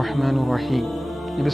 റഹ്മാൻ റഹീം നബി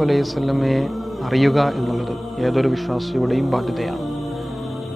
അലൈഹി അറിയുക എന്നുള്ളത് ഏതൊരു വിശ്വാസിയുടെയും ബാധ്യതയാണ്.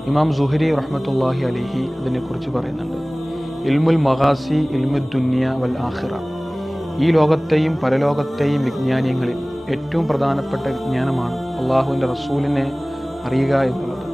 ഇമാം സുഹരി റഹ്മത്തുല്ലാഹി അലിഹി അതിനെക്കുറിച്ച് പറയുന്നുണ്ട്. ഇൽമുൽ മഹാസി ഇൽമു ദുന്യ വൽ ആഹിറ ഈ ലോകത്തെയും പരലോകത്തെയും വിജ്ഞാനങ്ങളിൽ ഏറ്റവും പ്രധാനപ്പെട്ട വിജ്ഞാനമാണ് അള്ളാഹുവിന്റെ റസൂലിനെ അറിയുക എന്നുള്ളത്.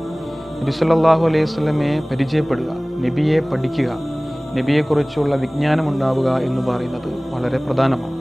നബി സല്ലല്ലാഹു അലൈഹി സ്വലമയെ പരിചയപ്പെടുക നബിയെ പഠിക്കുക നബിയെക്കുറിച്ചുള്ള വിജ്ഞാനം ഉണ്ടാവുക എന്ന് പറയുന്നത് വളരെ പ്രധാനമാണ്.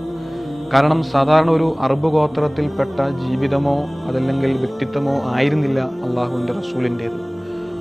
കാരണം സാധാരണ ഒരു അറബ് ഗോത്രത്തിൽപ്പെട്ട ജീവിതമോ അതല്ലെങ്കിൽ വ്യക്തിത്വമോ ആയിരുന്നില്ല അള്ളാഹുവിന്റെ റസൂലിന്റേത്.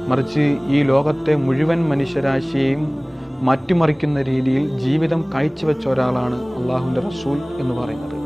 മറിച്ച് ഈ ലോകത്തെ മുഴുവൻ മനുഷ്യരാശിയെയും മാറ്റിമറിക്കുന്ന രീതിയിൽ ജീവിതം കാഴ്ചവെച്ച ഒരാളാണ് അള്ളാഹുവിന്റെ റസൂൽ എന്ന് പറയുന്നത്.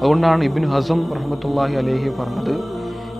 അതുകൊണ്ടാണ് ഇബിൻ ഹസം റഹ്മത്തുല്ലാഹി അലേഹി പറഞ്ഞത്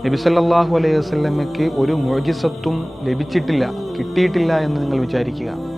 നബിസല്ലാഹു അലൈഹി വസ്ലമയ്ക്ക് ഒരു മോജിസത്വം ലഭിച്ചിട്ടില്ല കിട്ടിയിട്ടില്ല എന്ന് നിങ്ങൾ വിചാരിക്കുക.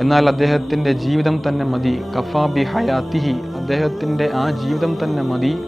എന്നാൽ അദ്ദേഹത്തിന്റെ ജീവിതം തന്നെ മതി. കഫാ ബി ഹയാത്തിഹി. അദ്ദേഹത്തിന്റെ ആ ജീവിതം തന്നെ മതി.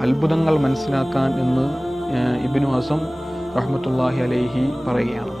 അത്ഭുതങ്ങൾ മനസ്സിലാക്കാൻ എന്ന് ഇബിനു ഹസം റഹ്മത്തുല്ലാഹി അലൈഹി പറയുകയാണ്.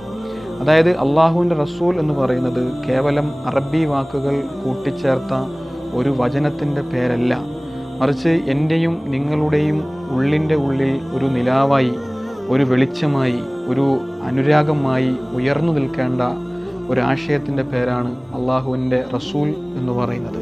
അതായത് അള്ളാഹുവിന്റെ റസൂൽ എന്ന് പറയുന്നത് കേവലം അറബി വാക്കുകൾ കൂട്ടിച്ചേർത്ത ഒരു വചനത്തിന്റെ പേരല്ല. മറിച്ച് എന്റെയും നിങ്ങളുടെയും ഉള്ളിന്റെ ഉള്ളിൽ ഒരു നിലാവായി ഒരു വെളിച്ചമായി ഒരു അനുരാഗമായി ഉയർന്നു നിൽക്കേണ്ട ഒരു ആശയത്തിന്റെ പേരാണ് അള്ളാഹുവിന്റെ റസൂൽ എന്ന് പറയുന്നത്.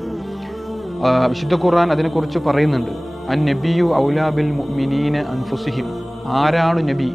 വിശുദ്ധ ഖുർആൻ അതിനെക്കുറിച്ച് പറയുന്നുണ്ട്. അൻ നബിയു ഔലാബിൽ മിനീന അൻഫുസിഹിം. ആരാണ് നബി?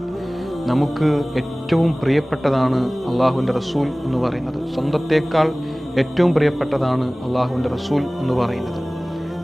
നമുക്ക് ഏറ്റവും പ്രിയപ്പെട്ടതാണ് അള്ളാഹുവിന്റെ റസൂൽ എന്ന് പറയുന്നത്. സ്വന്തത്തേക്കാൾ ഏറ്റവും പ്രിയപ്പെട്ടതാണ് അള്ളാഹുവിന്റെ റസൂൽ എന്ന് പറയുന്നത്.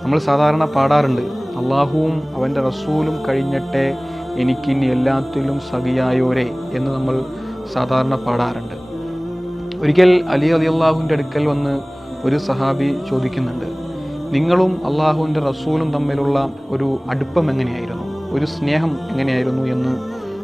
നമ്മൾ സാധാരണ പാടാറുണ്ട് അള്ളാഹുവും അവന്റെ റസൂലും കഴിഞ്ഞിട്ടേ എനിക്കിനി എല്ലാത്തിലും സഖിയായോരെ എന്ന് നമ്മൾ സാധാരണ പാടാറുണ്ട്. ഒരിക്കൽ അലി അലി അള്ളാഹുവിന്റെ അടുക്കൽ വന്ന് ഒരു സഹാബി ചോദിക്കുന്നുണ്ട് നിങ്ങളും അള്ളാഹുവിന്റെ റസൂലും തമ്മിലുള്ള ഒരു അടുപ്പം എങ്ങനെയായിരുന്നു? ഒരു സ്നേഹം എങ്ങനെയായിരുന്നു? എന്ന്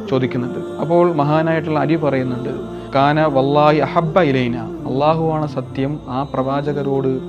ചോദിക്കുന്നുണ്ട്. അപ്പോൾ മഹാനായിട്ടുള്ള അലി പറയുന്നുണ്ട് കാന വല്ലാഹി അഹബ്ബ ഇലൈന. അള്ളാഹുവാണ് സത്യം. ആ പ്രവാചകരോട്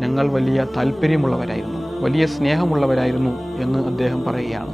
ഞങ്ങൾ വലിയ താല്പര്യമുള്ളവരായിരുന്നു വലിയ സ്നേഹമുള്ളവരായിരുന്നു എന്ന് അദ്ദേഹം പറയുകയാണ്.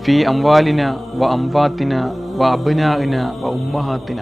ഫി അംവാലിന വ അംവാത്തിന വ അബ്നാഇന വ ഉമ്മഹാത്തിന.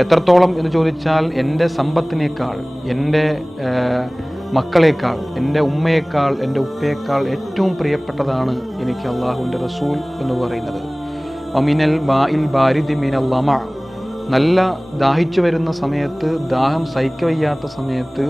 എത്രത്തോളം എന്ന് ചോദിച്ചാൽ എന്റെ സമ്പത്തിനേക്കാൾ എന്റെ മക്കളേക്കാൾ എന്റെ ഉമ്മയേക്കാൾ എന്റെ ഉപ്പയേക്കാൾ ഏറ്റവും പ്രിയപ്പെട്ടതാണ് എനിക്ക് അള്ളാഹുവിന്റെ റസൂൽ എന്ന് പറയുന്നത്. അമിനൽ ബാഇൽ ബാരിദി മിനൽ ലമ നല്ല ദാഹിച്ചു വരുന്ന സമയത്ത് ദാഹം സഹിക്കവയ്യാത്ത സമയത്ത്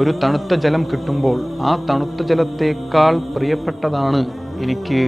ഒരു തണുത്ത ജലം കിട്ടുമ്പോൾ ആ തണുത്ത ജലത്തേക്കാൾ പ്രിയപ്പെട്ടതാണ് എനിക്ക്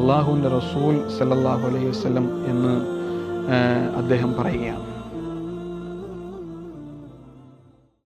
അള്ളാഹുവിന്റെ റസൂൽ സല്ലാഹു അലൈഹി വസല്ലം എന്ന് അദ്ദേഹം പറയുകയാണ്.